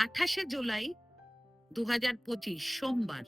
আঠাশে জুলাই দু হাজার পঁচিশ সোমবার।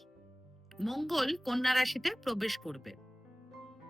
মঙ্গল কন্যা রাশিতে প্রবেশ করবে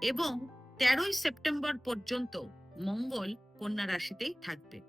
এবং তেরোই সেপ্টেম্বর পর্যন্ত মঙ্গল কন্যা রাশিতেই থাকবে।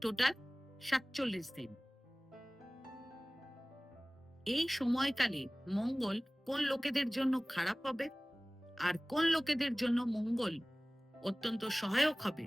টোটাল সাতচল্লিশ দিন। এই সময়কালে মঙ্গল কোন লোকেদের জন্য খারাপ হবে? আর কোন লোকেদের জন্য মঙ্গল অত্যন্ত সহায়ক হবে?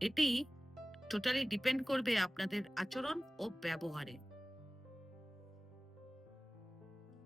এটি টোটালি ডিপেন্ড করবে আপনাদের আচরণ ও ব্যবহারে।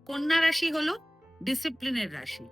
কন্যা রাশি হলো ডিসিপ্লিনের রাশি,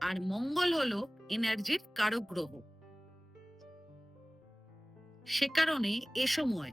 আর মঙ্গল হলো এনার্জির কারক গ্রহ সে কারণে এ সময়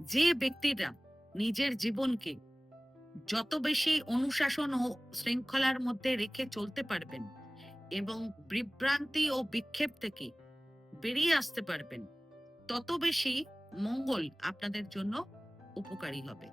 যে ব্যক্তিরা নিজের জীবনকে যত বেশি অনুশাসন ও শৃঙ্খলার মধ্যে রেখে চলতে পারবেন এবং বিভ্রান্তি ও বিক্ষেপ থেকে বেরিয়ে আসতে পারবেন তত বেশি মঙ্গল আপনাদের জন্য উপকারী হবে।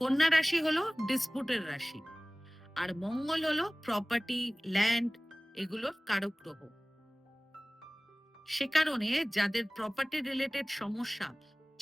কন্যা রাশি হলো ডিসপুটের রাশি, আর মঙ্গল হলো প্রপার্টি ল্যান্ড এগুলোর কারক গ্রহ সে কারণে যাদের প্রপার্টি রিলেটেড সমস্যা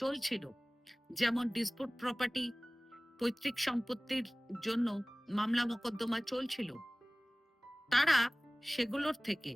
চলছিল, যেমন ডিসপুট প্রপার্টি পৈতৃক সম্পত্তির জন্য মামলা মোকদ্দমা চলছিল, তারা সেগুলোর থেকে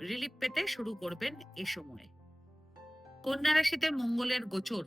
রিলিফ পেতে শুরু করবেন এ সময়ে। কন্যা রাশিতে মঙ্গলের গোচর।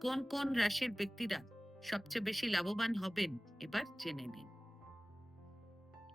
কোন কোন রাশির ব্যক্তিরা সবচেয়ে বেশি লাভবান হবেন এবার জেনে নিন।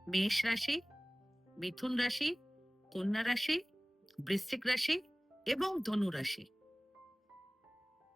মেষ রাশি, মিথুন রাশি, কন্যা রাশি, বৃশ্চিক রাশি এবং ধনু রাশি।